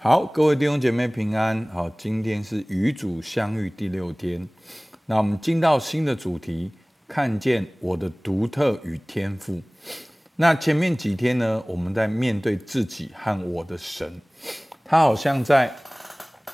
好，各位弟兄姐妹平安。好，今天是与主相遇第六天。那我们进到新的主题，看见我的独特与天赋。那前面几天呢，我们在面对自己和我的神，他好像在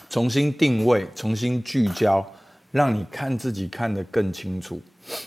重新定位、重新聚焦，让你看自己看得更清楚，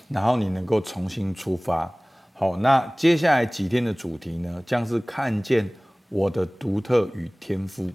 然后你能够重新出发。好，那接下来几天的主题呢，将是看见我的独特与天赋。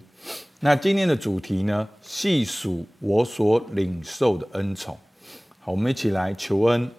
那今天的主题呢，细数我所领受的恩宠。好，我们一起来求恩。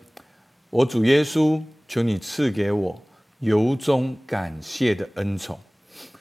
我主耶稣，求你赐给我由衷感谢的恩宠，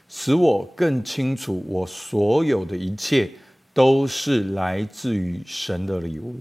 使我更清楚我所有的一切都是来自于神的礼物，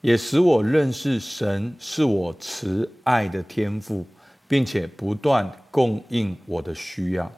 也使我认识神是我慈爱的天赋，并且不断供应我的需要。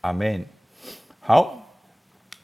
阿门。好。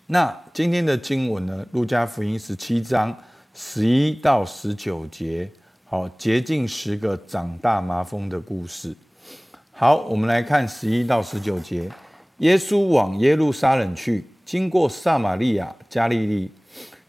那今天的经文呢？路加福音十七章十一到十九节，好，洁净十个长大麻风的故事。好，我们来看十一到十九节。耶稣往耶路撒冷去，经过撒玛利亚、加利利，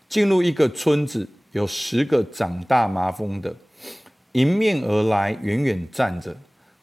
进入一个村子，有十个长大麻风的，迎面而来，远远站着，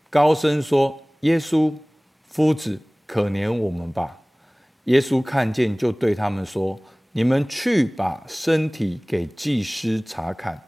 高声说：“耶稣，夫子，可怜我们吧。”耶稣看见，就对他们说：“你们去把身体给祭司查看。”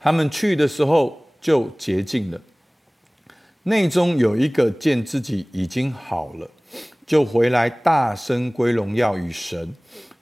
他们去的时候就洁净了。内中有一个见自己已经好了，就回来大声归荣耀与神，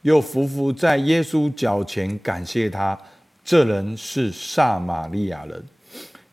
又伏伏在耶稣脚前感谢他。这人是撒玛利亚人。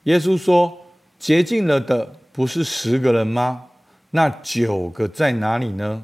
耶稣说：“洁净了的不是十个人吗？那九个在哪里呢？”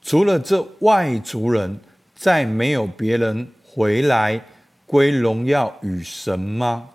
除了这外族人，再没有别人回来归荣耀与神吗？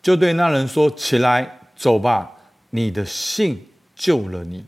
就对那人说：“起来，走吧，你的信救了你。”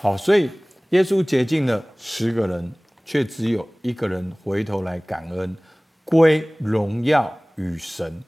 好，所以耶稣洁净了十个人，却只有一个人回头来感恩，归荣耀与神。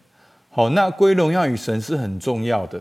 好，那归荣耀与神是很重要的，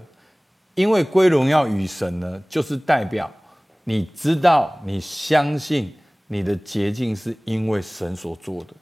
因为归荣耀与神呢，就是代表。你知道，你相信你的捷径是因为神所做的，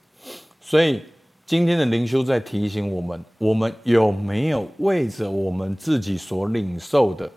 所以今天的灵修在提醒我们：我们有没有为着我们自己所领受的、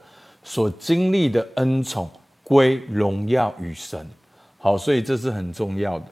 所经历的恩宠归荣耀与神？好，所以这是很重要的。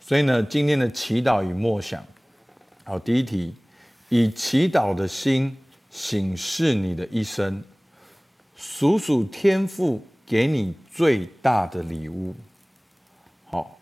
所以呢，今天的祈祷与默想，好，第一题，以祈祷的心省视你的一生，数数天赋给你最大的礼物，好，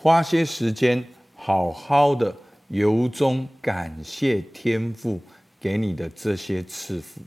花些时间，好好的由衷感谢天赋给你的这些赐福，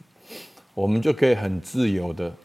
我们就可以很自由的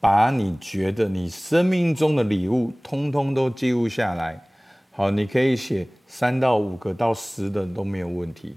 把你觉得你生命中的礼物，通通都记录下来。好，你可以写三到五个到十的都没有问题。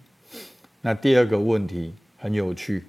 那第二个问题很有趣。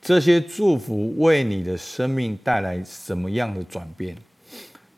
这些祝福为你的生命带来什么样的转变？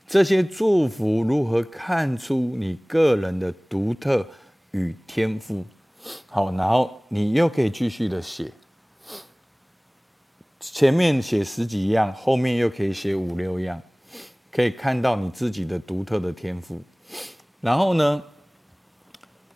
这些祝福如何看出你个人的独特与天赋？好，然后你又可以继续的写，前面写十几样，后面又可以写五六样，可以看到你自己的独特的天赋。然后呢，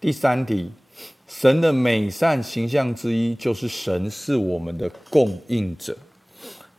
第三题。神的美善形象之一，就是神是我们的供应者。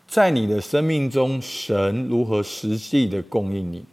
在你的生命中，神如何实际的供应你？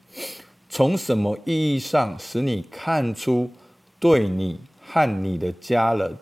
从什么意义上使你看出对你和你的家人，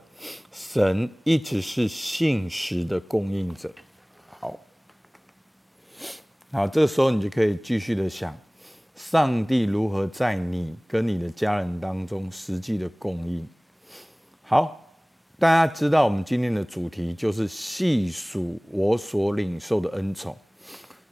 神一直是信实的供应者？好，好，这个时候你就可以继续的想，上帝如何在你跟你的家人当中实际的供应？好，大家知道我们今天的主题就是细数我所领受的恩宠，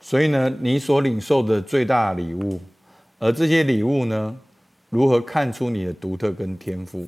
所以呢，你所领受的最大礼物，而这些礼物呢，如何看出你的独特跟天赋？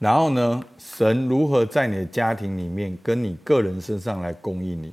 然后呢，神如何在你的家庭里面跟你个人身上来供应你？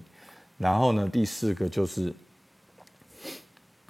然后呢，第四个就是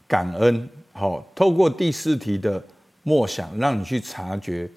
感恩。好，透过第四题的默想，让你去察觉。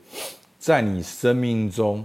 在你生命中，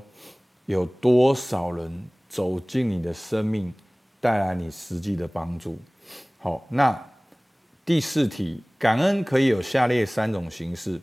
有多少人走进你的生命，带来你实际的帮助？好，那第四题，感恩可以有下列三种形式：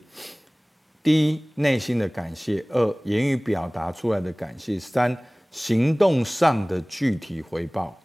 第一，内心的感谢；二，言语表达出来的感谢；三，行动上的具体回报。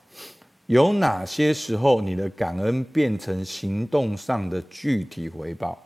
有哪些时候你的感恩变成行动上的具体回报？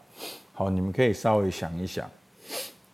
好，你们可以稍微想一想，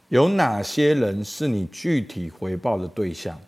有哪些人是你具体回报的对象？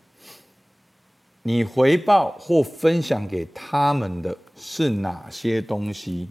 你回报或分享给他们的是哪些东西？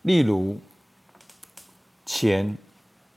例如，钱、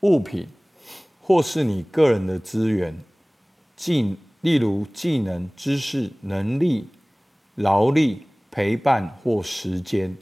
物品，或是你个人的资源，技，例如技能、知识、能力、劳力、陪伴或时间。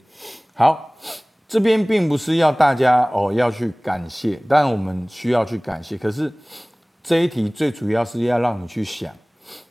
好，这边并不是要大家哦要去感谢，但我们需要去感谢。可是这一题最主要是要让你去想，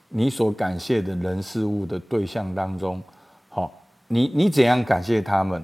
你所感谢的人事物的对象当中，好，你你怎样感谢他们？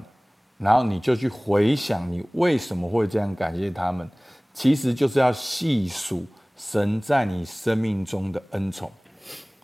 然后你就去回想，你为什么会这样感谢他们？其实就是要细数神在你生命中的恩宠。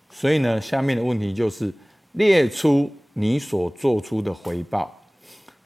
所以呢，下面的问题就是列出你所做出的回报，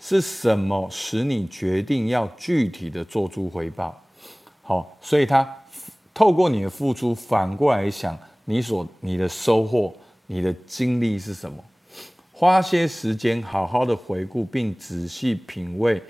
是什么使你决定要具体的做出回报？好，所以他透过你的付出，反过来想你所你的收获，你的经历是什么？花些时间好好的回顾，并仔细品味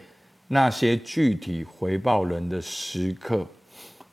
那些具体回报人的时刻。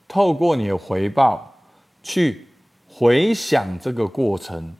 透过你的回报，去回想这个过程，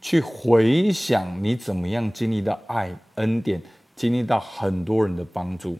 去回想你怎么样经历到爱、恩典，经历到很多人的帮助。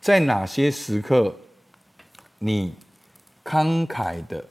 在哪些时刻，你慷慨的，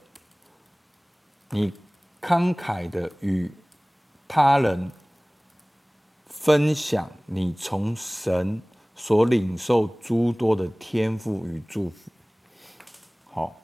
你慷慨的与他人。分享你从神所领受诸多的天赋与祝福。好，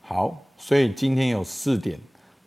好，所以今天有四点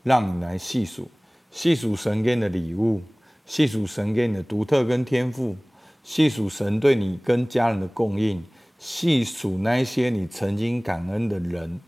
让你来细数：细数神给你的礼物，细数神给你的独特跟天赋，细数神对你跟家人的供应，细数那些你曾经感恩的人，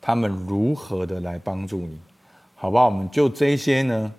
他们如何的来帮助你，好不好？我们就这些呢。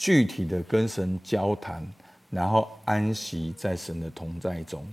具体的跟神交谈，然后安息在神的同在中。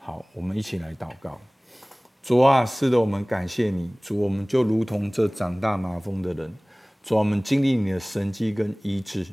好，我们一起来祷告。主啊，是的，我们感谢你。主，我们就如同这长大麻风的人。主，我们经历你的神迹跟医治。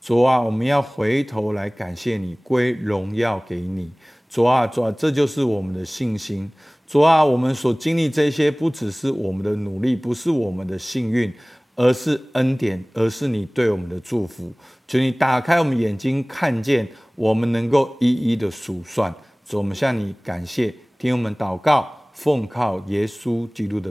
主啊，我们要回头来感谢你，归荣耀给你。主啊，主啊，这就是我们的信心。主啊，我们所经历这些，不只是我们的努力，不是我们的幸运。而是恩典，而是你对我们的祝福。求你打开我们眼睛，看见我们能够一一的数算。主，我们向你感谢，听我们祷告，奉靠耶稣基督的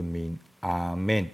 名，阿门。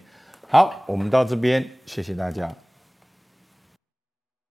好，我们到这边，谢谢大家。